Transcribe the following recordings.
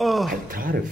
هل تعرف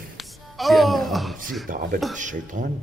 بأنها موسيقى عبد الشيطان؟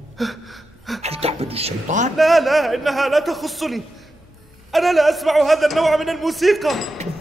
هل تعبد الشيطان؟ لا لا إنها لا تخصني. أنا لا أسمع هذا النوع من الموسيقى.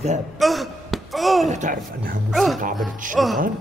كذاب. هل تعرف أنها موسيقى عبد الشيطان؟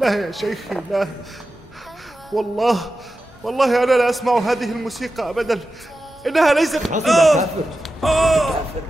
لا يا شيخي لا. والله والله أنا لا أسمع هذه الموسيقى أبدا. إنها ليست كافر كافر كافر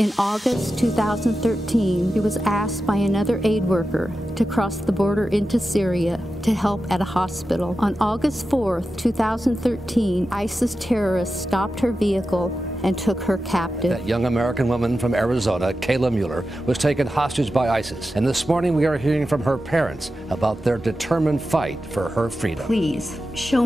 In August 2013, he was asked by another aid worker to cross the border into Syria to help at a hospital. On August 4, 2013, ISIS terrorists stopped her vehicle and took her captive. That young American woman from Arizona, Kayla Mueller, was taken hostage by ISIS. And this morning we are hearing from her parents about their determined fight for her freedom. Please show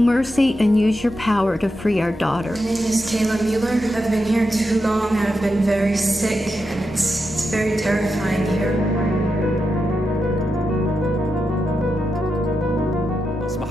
mercy and use your power to free our daughter. My name is Kayla Mueller. I've been here too long and I've been very sick, and it's, it's very terrifying here.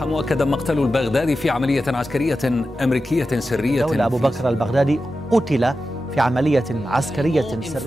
مؤكدا مقتل البغدادي في عملية عسكرية أمريكية سرية دولة أبو بكر البغدادي قتل في عملية عسكرية سرية.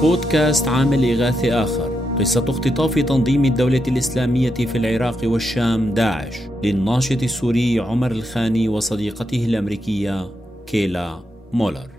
بودكاست عامل إغاثي آخر. قصة اختطاف تنظيم الدولة الإسلامية في العراق والشام داعش للناشط السوري عمر الخاني وصديقته الأمريكية كيلا مولر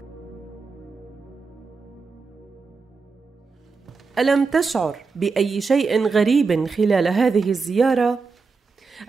ألم تشعر بأي شيء غريب خلال هذه الزيارة؟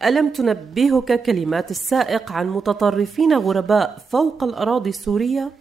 ألم تنبهك كلمات السائق عن متطرفين غرباء فوق الأراضي السورية؟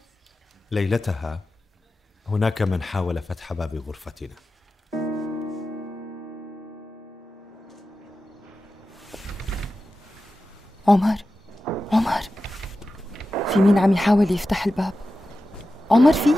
ليلتها هناك من حاول فتح باب غرفتنا عمر عمر. في مين عم يحاول يفتح الباب؟ عمر في؟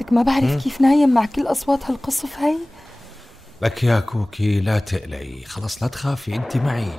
لك ما بعرف كيف نايم مع كل أصوات هالقصف هاي. لك يا كوكي لا تقلقي. خلاص لا تخافي انت معي.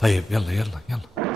طيب يلا يلا يلا.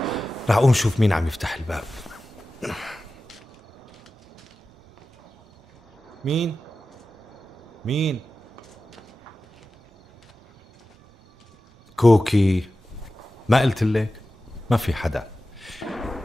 راح اقوم شوف مين عم يفتح الباب. مين؟ مين؟ كوكي. ما قلت لك؟ ما في حدا.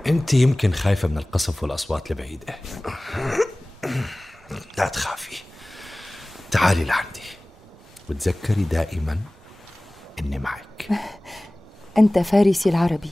انت يمكن خايفة من القصف والأصوات البعيدة. لا تخافي. تعالي لعندي. وتذكري دائما إني معك. أنت فارسي العربي.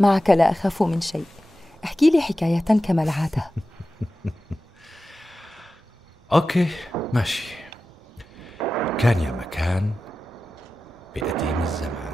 معك لا أخاف من شيء. احكي لي حكاية كما العادة. أوكي ماشي. كان يا مكان بقديم الزمان.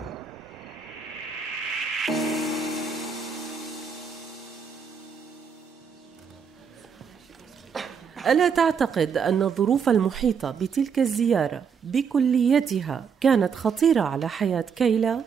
ألا تعتقد أن الظروف المحيطة بتلك الزيارة بكليتها كانت خطيرة على حياة كيلا؟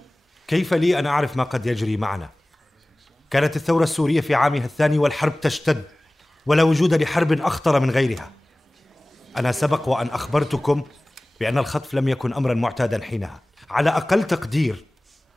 كيف لي أن أعرف ما قد يجري معنا؟ كانت الثورة السورية في عامها الثاني والحرب تشتد ولا وجود لحرب أخطر من غيرها. أنا سبق وأن أخبرتكم بأن الخطف لم يكن امرا معتادا حينها. على أقل تقدير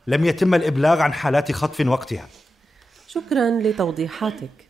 لم يتم الإبلاغ عن حالات خطف وقتها. شكرا لتوضيحاتك.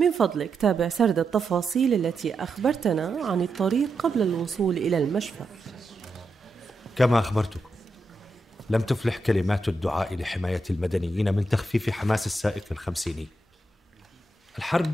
من فضلك تابع سرد التفاصيل التي أخبرتنا عن الطريق قبل الوصول إلى المشفى. كما اخبرتكم لم تفلح كلمات الدعاء لحماية المدنيين من تخفيف حماس السائق الخمسيني. الحرب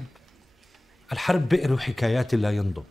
الحرب بئر حكايات لا ينضب.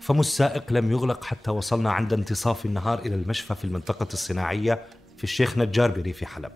فم السائق لم يغلق حتى وصلنا عند انتصاف النهار إلى المشفى في المنطقة الصناعية في الشيخ نجار بريف حلب.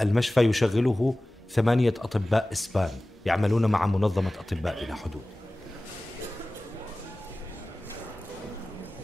المشفى يشغله ثمانية أطباء إسبان. يعملون مع منظمة أطباء بلا حدود.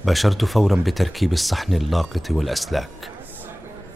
باشرت فورا بتركيب الصحن اللاقط والأسلاك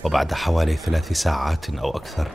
وبعد حوالي ثلاث ساعات أو أكثر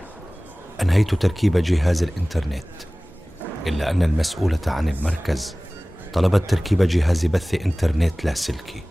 أنهيت تركيب جهاز الإنترنت إلا أن المسؤولة عن المركز طلبت تركيب جهاز بث إنترنت لاسلكي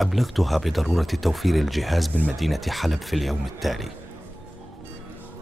أبلغتها بضرورة توفير الجهاز من مدينة حلب في اليوم التالي.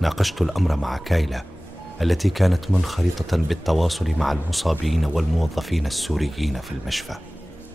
ناقشت الأمر مع كايلا التي كانت منخرطة بالتواصل مع المصابين والموظفين السوريين في المشفى.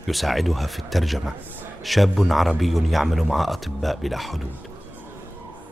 يساعدها في الترجمة. شاب عربي يعمل مع أطباء بلا حدود.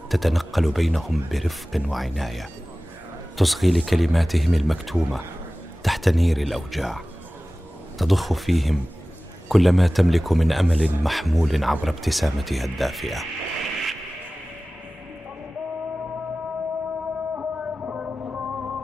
تتنقل بينهم برفق وعناية. تصغي لكلماتهم المكتومة تحت نير الأوجاع. تضخ فيهم كل ما تملك من أمل محمول عبر ابتسامتها الدافئة.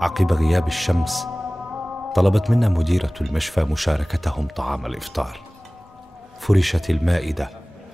عقب غياب الشمس طلبت منا مديرة المشفى مشاركتهم طعام الإفطار. فرشت المائدة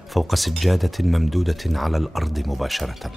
فوق سجادة ممدودة على الأرض مباشرة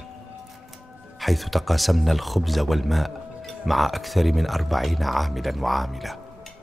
حيث تقاسمنا الخبز والماء مع أكثر من أربعين عاملا وعاملة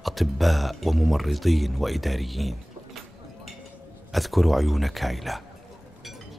أطباء وممرضين وإداريين. أذكر عيون كايلا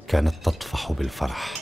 كانت تطفح بالفرح.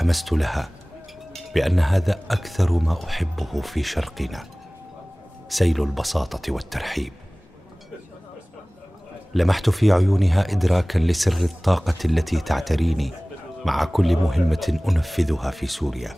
همست لها بأن هذا أكثر ما أحبه في شرقنا. سيل البساطة والترحيب. لمحت في عيونها ادراكا لسر الطاقة التي تعتريني مع كل مهمة أنفذها في سوريا.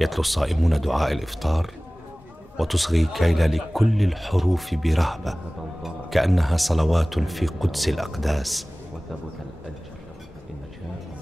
يتلو الصائمون دعاء الإفطار وتصغي كيلا لكل الحروف برهبة كأنها صلوات في قدس الأقداس.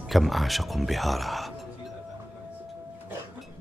كم أعشق انبهارها.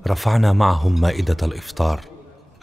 رفعنا معهم مائدة الإفطار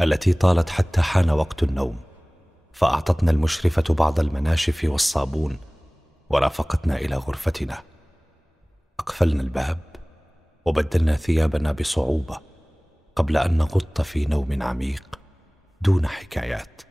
التي طالت حتى حان وقت النوم فأعطتنا المشرفة بعض المناشف والصابون ورافقتنا إلى غرفتنا. أقفلنا الباب وبدلنا ثيابنا بصعوبة قبل أن نغط في نوم عميق دون حكايات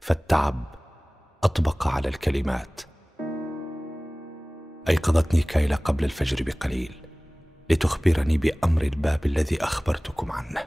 فالتعب أطبق على الكلمات. أيقظتني كايلا قبل الفجر بقليل. لتخبرني بأمر الباب الذي أخبرتكم عنه.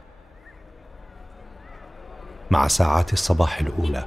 مع ساعات الصباح الأولى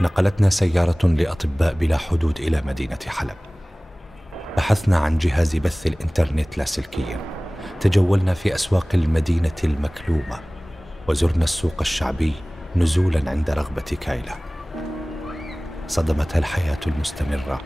نقلتنا سيارة لأطباء بلا حدود إلى مدينة حلب. بحثنا عن جهاز بث الإنترنت لاسلكيا تجولنا في أسواق المدينة المكلومة وزرنا السوق الشعبي نزولا عند رغبة كايلا. صدمتها الحياة المستمرة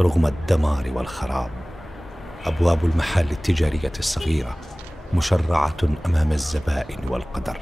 رغم الدمار والخراب. أبواب المحال التجارية الصغيرة مشرعة أمام الزبائن والقدر.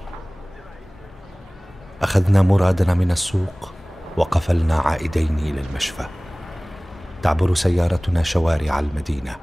أخذنا مرادنا من السوق وقفلنا عائدين إلى المشفى. تعبر سيارتنا شوارع المدينة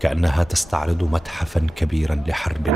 كأنها تستعرض متحفا كبيرا لحرب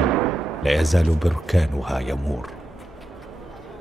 لا يزال بركانها يمور.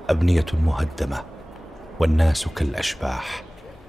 أبنية مهدمة والناس كالأشباح.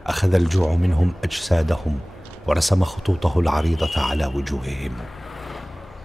أخذ الجوع منهم أجسادهم ورسم خطوطه العريضة على وجوههم.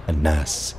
الناس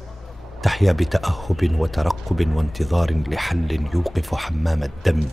تحيا بتأهب وترقب وانتظار لحل يوقف حمام الدم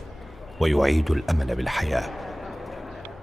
ويعيد الأمل بالحياة.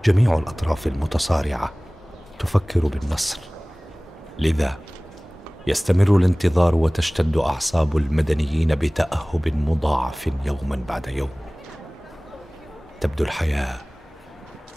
جميع الأطراف المتصارعة تفكر بالنصر. لذا يستمر الانتظار وتشتد أعصاب المدنيين بتأهب مضاعف يوما بعد يوم. تبدو الحياة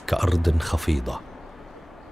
كأرض خفيضة.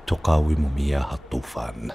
تقاوم مياه الطوفان.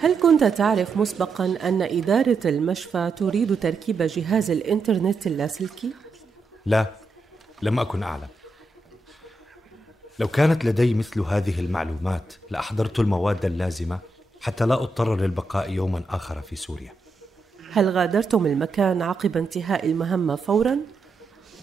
هل كنت تعرف مسبقا أن إدارة المشفى تريد تركيب جهاز الإنترنت اللاسلكي؟ لا لم أكن أعلم. لو كانت لدي مثل هذه المعلومات لأحضرت المواد اللازمة حتى لا اضطر للبقاء يوما آخر في سوريا. هل غادرتم المكان عقب انتهاء المهمة فورا؟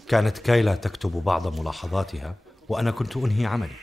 كانت كايلا تكتب بعض ملاحظاتها وأنا كنت أنهي عملي.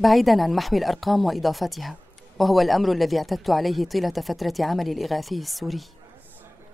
بعيدا عن محو الأرقام وإضافتها وهو الأمر الذي اعتدت عليه طيلة فترة عملي الإغاثي السوري.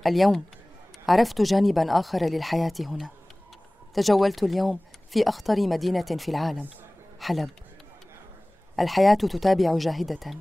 اليوم عرفت جانبا آخر للحياة هنا. تجولت اليوم في أخطر مدينة في العالم حلب. الحياة تتابع جاهدة.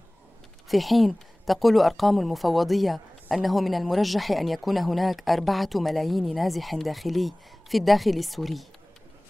في حين تقول أرقام المفوضية أنه من المرجح أن يكون هناك أربعة ملايين نازح داخلي في الداخل السوري.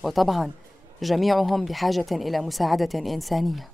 وطبعا جميعهم بحاجة إلى مساعدة إنسانية.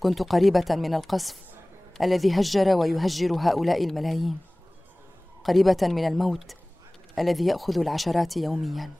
كنت قريبة من القصف الذي هجر ويهجر هؤلاء الملايين. قريبة من الموت الذي يأخذ العشرات يوميا.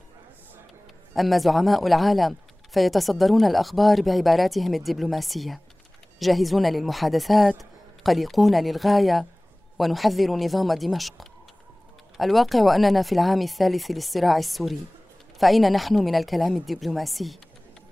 أما زعماء العالم فيتصدرون الأخبار بعباراتهم الدبلوماسية. جاهزون للمحادثات قلقون للغاية ونحذر نظام دمشق. الواقع أننا في العام الثالث للصراع السوري فأين نحن من الكلام الدبلوماسي؟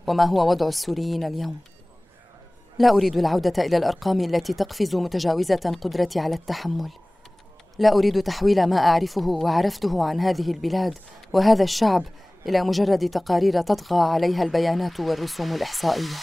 وما هو وضع السوريين اليوم؟ لا أريد العودة إلى الأرقام التي تقفز متجاوزة قدرتي على التحمل. لا أريد تحويل ما أعرفه وعرفته عن هذه البلاد وهذا الشعب إلى مجرد تقارير تطغى عليها البيانات والرسوم الإحصائية.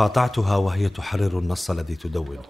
قاطعتها وهي تحرر النص الذي تدون.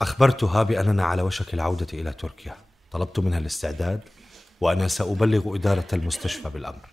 أخبرتها بأننا على وشك العودة إلى تركيا. طلبت منها الاستعداد وأنا سأبلغ إدارة المستشفى بالأمر.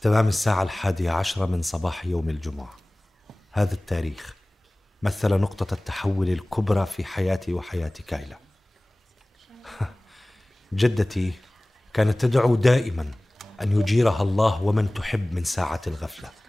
تمام الساعة الحادية عشرة من صباح يوم الجمعة. هذا التاريخ مثل نقطة التحول الكبرى في حياتي وحياة كايلا. جدتي كانت تدعو دائما أن يجيرها الله ومن تحب من ساعة الغفلة.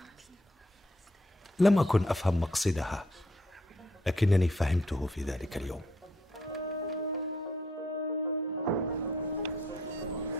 لم أكن أفهم مقصدها لكنني فهمته في ذلك اليوم.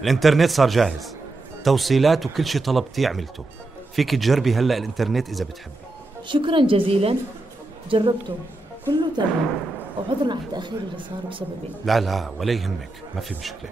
الإنترنت صار جاهز. توصيلات وكل شيء طلبتيه عملته. فيك تجربي هلا الإنترنت إذا بتحبي. شكرا جزيلا. جربته. كله تمام. وعذرا على التأخير اللي صار بسببي. لا لا ولا يهمك. ما في مشكلة.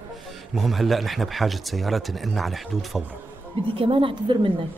المهم هلا نحن بحاجة سيارة تنقلنا على الحدود فورا. بدي كمان أعتذر منك.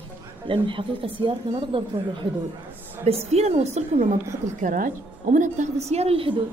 لأنه الحقيقة سيارتنا ما تقدر تروح للحدود. بس فينا نوصلكم لمنطقة الكراج ومنها بتاخذوا سيارة للحدود.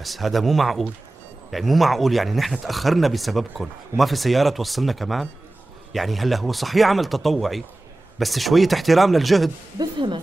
بس هذا مو معقول. يعني مو معقول يعني نحن تأخرنا بسببكم وما في سيارة توصلنا كمان؟ يعني هلا هو صحيح عمل تطوعي بس شوية احترام للجهد. بفهمك.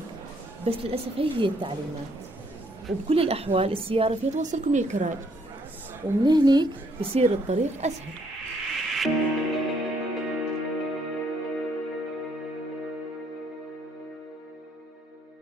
بس للأسف هي هي التعليمات. وبكل الأحوال السيارة فيها توصلكم للكراج. ومن هنيك بصير الطريق أسهل.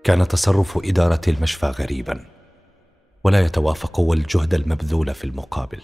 كان تصرف إدارة المشفى غريبا ولا يتوافق والجهد المبذول في المقابل.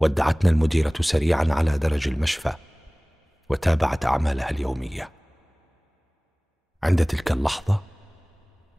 ودعتنا المديرة سريعا على درج المشفى وتابعت أعمالها اليومية. عند تلك اللحظة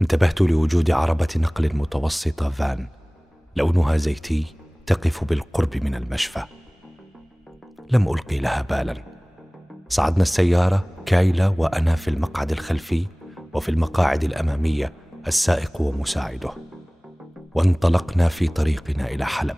انتبهت لوجود عربة نقل متوسطة فان لونها زيتي تقف بالقرب من المشفى. لم ألقي لها بالا. صعدنا السيارة كايلا وأنا في المقعد الخلفي وفي المقاعد الأمامية السائق ومساعده. وانطلقنا في طريقنا إلى حلب.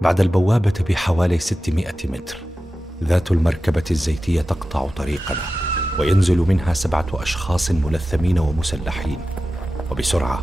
بعد البوابة بحوالي 600 متر ذات المركبة الزيتية تقطع طريقنا وينزل منها سبعة أشخاص ملثمين ومسلحين وبسرعة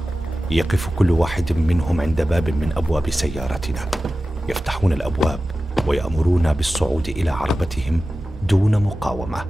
يقف كل واحد منهم عند باب من أبواب سيارتنا. يفتحون الأبواب ويأمرون بالصعود إلى عربتهم دون مقاومة.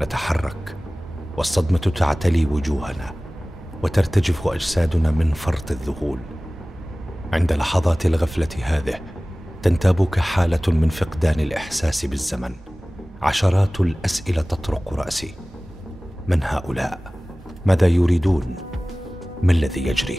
نتحرك والصدمة تعتلي وجوهنا وترتجف أجسادنا من فرط الذهول. عند لحظات الغفلة هذه تنتابك حالة من فقدان الإحساس بالزمن. عشرات الأسئلة تطرق رأسي. من هؤلاء؟ ماذا يريدون؟ ما الذي يجري؟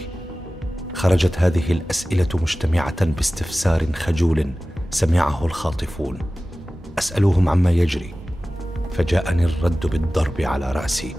خرجت هذه الأسئلة مجتمعة باستفسار خجول سمعه الخاطفون. اسالهم عما يجري. فجاءني الرد بالضرب على رأسي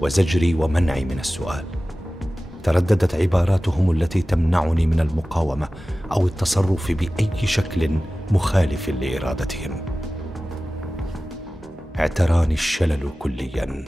وزجري ومنعي من السؤال. ترددت عباراتهم التي تمنعني من المقاومة أو التصرف بأي شكل مخالف لإرادتهم. اعتراني الشلل كليا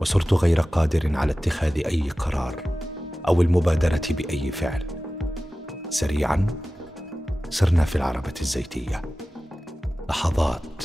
وصرت غير قادر على اتخاذ أي قرار أو المبادرة بأي فعل. سريعا صرنا في العربة الزيتية. لحظات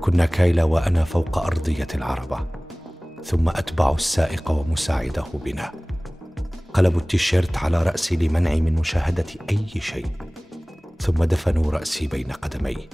كنا كايلا وأنا فوق أرضية العربة ثم أتبع السائق ومساعده بنا. قلبوا التيشيرت على رأسي لمنعي من مشاهدة أي شيء ثم دفنوا رأسي بين قدمي.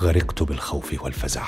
غرقت بالخوف والفزع.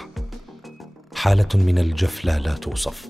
حالة من الجفلة لا توصف.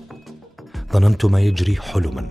ظننت ما يجري حلما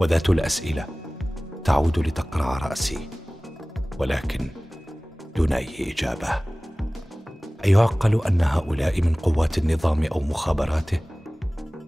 وذات الأسئلة تعود لتقرع رأسي ولكن دون اي إجابة. أيعقل أن هؤلاء من قوات النظام أو مخابراته؟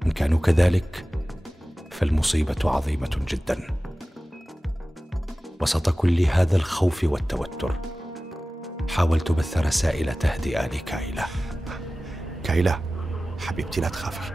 إن كانوا كذلك فالمصيبة عظيمة جدا. وسط كل هذا الخوف والتوتر حاولت بث رسائل تهدئة لكايلا. كايلا حبيبتي لا تخافي.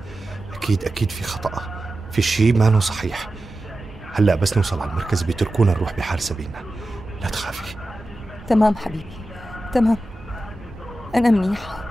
أكيد أكيد في خطأ. في شيء ما صحيح. هلأ بس نوصل على المركز بيتركونا نروح بحال سبيلنا. لا تخافي. تمام حبيبي. تمام. أنا منيحة.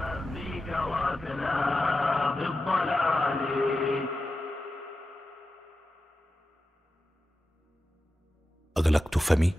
أغلقت فمي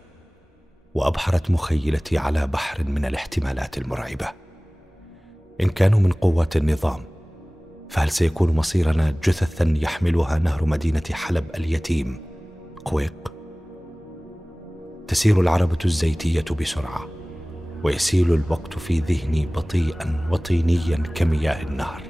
وأبحرت مخيلتي على بحر من الاحتمالات المرعبة. إن كانوا من قوات النظام فهل سيكون مصيرنا جثثا يحملها نهر مدينة حلب اليتيم؟ قويق تسير العربة الزيتية بسرعة. ويسيل الوقت في ذهني بطيئا وطينيا كمياه النهر.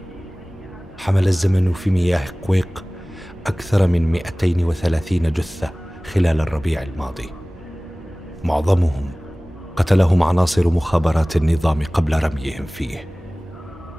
حمل الزمن في مياه قويق أكثر من 230 جثة خلال الربيع الماضي. معظمهم قتلهم عناصر مخابرات النظام قبل رميهم فيه.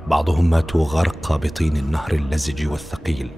بعضهم ماتوا غرقى بطين النهر اللزج والثقيل.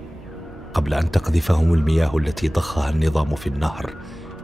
قبل أن تقذفهم المياه التي ضخها النظام في النهر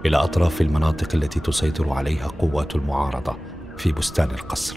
إلى أطراف المناطق التي تسيطر عليها قوات المعارضة. في بستان القصر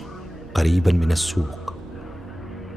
قريبا من السوق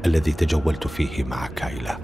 الذي تجولت فيه مع كايلا.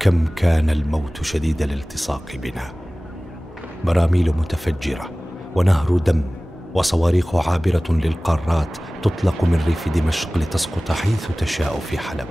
كم كان الموت شديد الالتصاق بنا. براميل متفجرة ونهر دم وصواريخ عابرة للقارات تطلق من ريف دمشق لتسقط حيث تشاء في حلب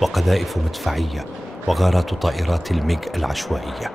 وقذائف مدفعية وغارات طائرات الميغ العشوائية.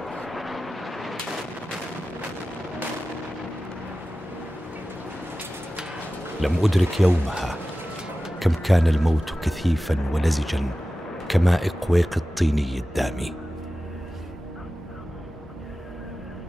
لم أدرك يومها كم كان الموت كثيفا ولزجا كماء قويق الطيني الدامي.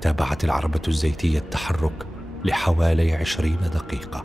تابعت العربة الزيتية التحرك لحوالي عشرين دقيقة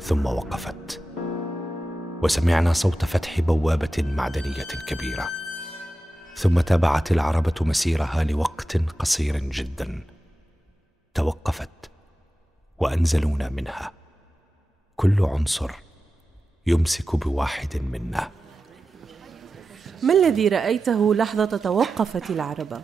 ثم وقفت وسمعنا صوت فتح بوابة معدنية كبيرة ثم تابعت العربة مسيرها لوقت قصير جدا. توقفت وأنزلونا منها. كل عنصر يمسك بواحد منا. ما الذي رأيته لحظة توقفت العربة؟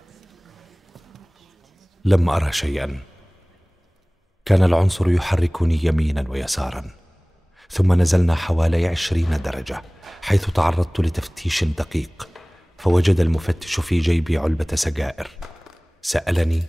لم أرى شيئا. كان العنصر يحركني يمينا ويسارا. ثم نزلنا حوالي عشرين درجة حيث تعرضت لتفتيش دقيق فوجد المفتش في جيبي علبة سجائر. سألني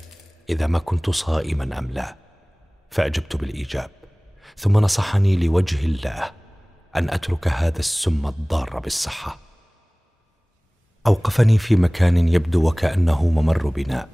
إذا ما كنت صائما أم لا فأجبت بالإيجاب. ثم نصحني لوجه الله أن أترك هذا السم الضار بالصحة. أوقفني في مكان يبدو وكأنه ممر بناء.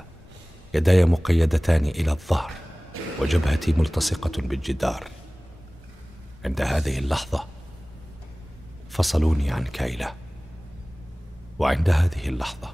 يداي مقيدتان إلى الظهر وجبهتي ملتصقة بالجدار. عند هذه اللحظة فصلوني عن كايلة وعند هذه اللحظة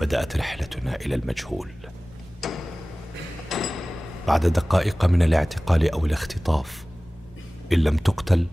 بدأت رحلتنا إلى المجهول. بعد دقائق من الاعتقال أو الاختطاف إن لم تقتل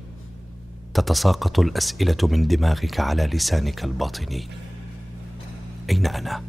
تتساقط الأسئلة من دماغك على لسانك الباطني أين أنا؟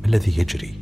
ما الذي يجري؟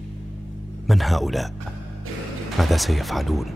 من هؤلاء؟ ماذا سيفعلون؟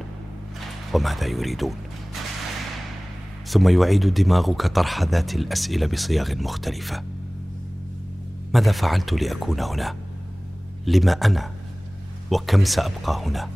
وماذا يريدون؟ ثم يعيد دماغك طرح ذات الأسئلة بصياغ مختلفة ماذا فعلت لأكون هنا لما أنا وكم سأبقى هنا؟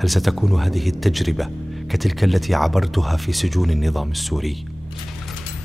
هل ستكون هذه التجربة كتلك التي عبرتها في سجون النظام السوري؟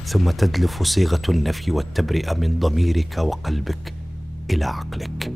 ثم تدلف صيغة النفي والتبرئه من ضميرك وقلبك إلى عقلك.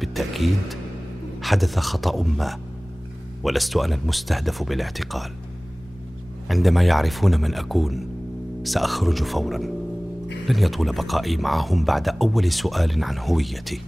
بالتأكيد حدث خطأ ما ولست أنا المستهدف بالاعتقال. عندما يعرفون من أكون سأخرج فورا. لن يطول بقائي معهم بعد أول سؤال عن هويتي.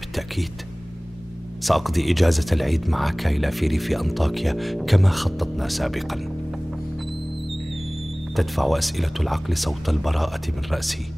بالتأكيد سأقضي إجازة العيد مع كايلا في ريف أنطاكيا كما خططنا سابقا. تدفع أسئلة العقل صوت البراءة من رأسي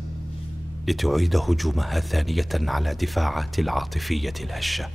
لتعيد هجومها ثانية على دفاعات العاطفية الهشة.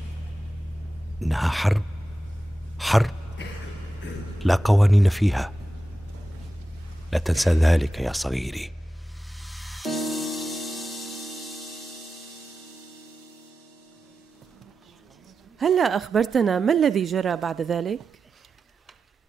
إنها حرب حرب لا قوانين فيها. لا تنسى ذلك يا صغيري. هلا أخبرتنا ما الذي جرى بعد ذلك؟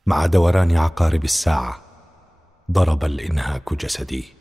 مع دوران عقارب الساعة ضرب الإنهاك جسدي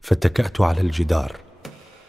فاتكأت على الجدار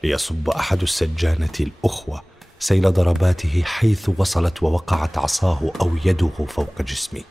ليصب أحد السجانة الأخوة سيل ضرباته حيث وصلت ووقعت عصاه أو يده فوق جسمي.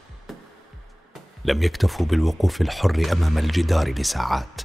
لم يكتفوا بالوقوف الحر أمام الجدار لساعات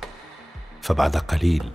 فبعد قليل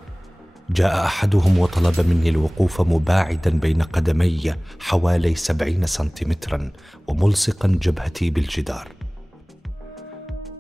جاء أحدهم وطلب مني الوقوف مباعدا بين قدمي حوالي سبعين سنتيمترا وملصقا جبهتي بالجدار.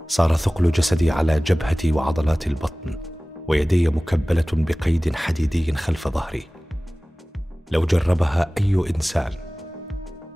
صار ثقل جسدي على جبهتي وعضلات البطن ويدي مكبلة بقيد حديدي خلف ظهري. لو جربها أي إنسان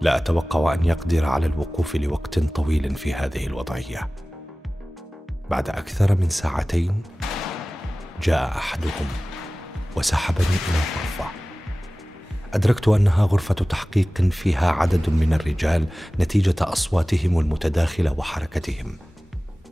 لا أتوقع أن يقدر على الوقوف لوقت طويل في هذه الوضعية. بعد أكثر من ساعتين جاء أحدهم. وسحبني إلى الغرفه أدركت أنها غرفة تحقيق فيها عدد من الرجال نتيجة أصواتهم المتداخلة وحركتهم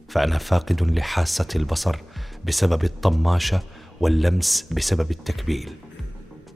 فأنا فاقد لحاسة البصر بسبب الطماشة واللمس بسبب التكبيل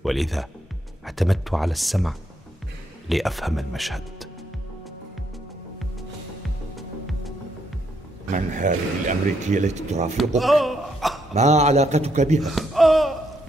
ولذا اعتمدت على السمع لأفهم المشهد من هذه الأمريكية التي ترافقك؟ ما علاقتك بها؟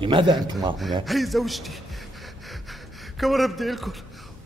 لماذا أنتما هنا؟ هي زوجتي. كمان بدي لكم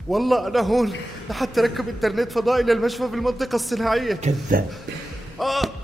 والله أنا هون. لحتى ركب إنترنت فضائي للمشفى في المنطقة الصناعية. كذاب.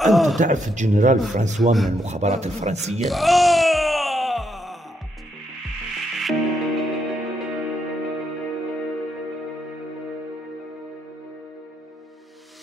أنت تعرف الجنرال فرانسوا من المخابرات الفرنسية؟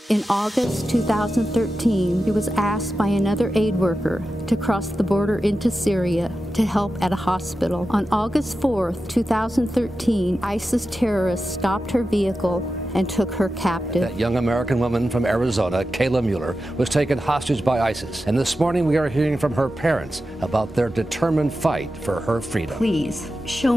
In August 2013, he was asked by another aid worker to cross the border into Syria to help at a hospital. On August 4, 2013, ISIS terrorists stopped her vehicle and took her captive. That young American woman from Arizona, Kayla Mueller, was taken hostage by ISIS. And this morning we are hearing from her parents about their determined fight for her freedom. Please show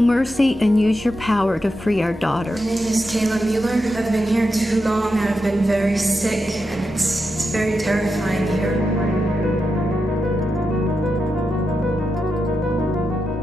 mercy and use your power to free our daughter. My name is Kayla Mueller. I've been here too long. I've been very sick, and it's, it's very terrifying here.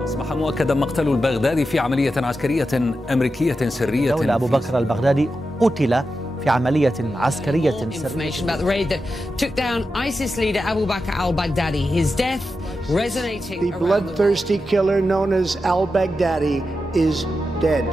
أصبح مؤكدا مقتل البغدادي في عملية عسكرية أمريكية سرية دولة أبو بكر البغدادي قتل في عملية عسكرية سرية Information about the raid that took down ISIS leader Abu Bakr al-Baghdadi. His death resonating The around the bloodthirsty killer known as al Baghdadi is dead.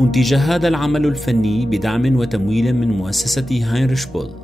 أنتج هذا العمل الفني بدعم وتمويل من مؤسسة هاينريش بول